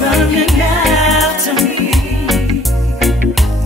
running after me.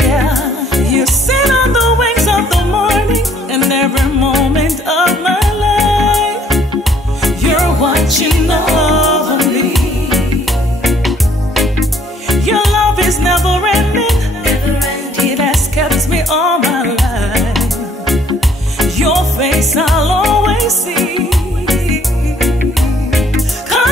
Yeah, you sit on the wings of the morning, and every moment of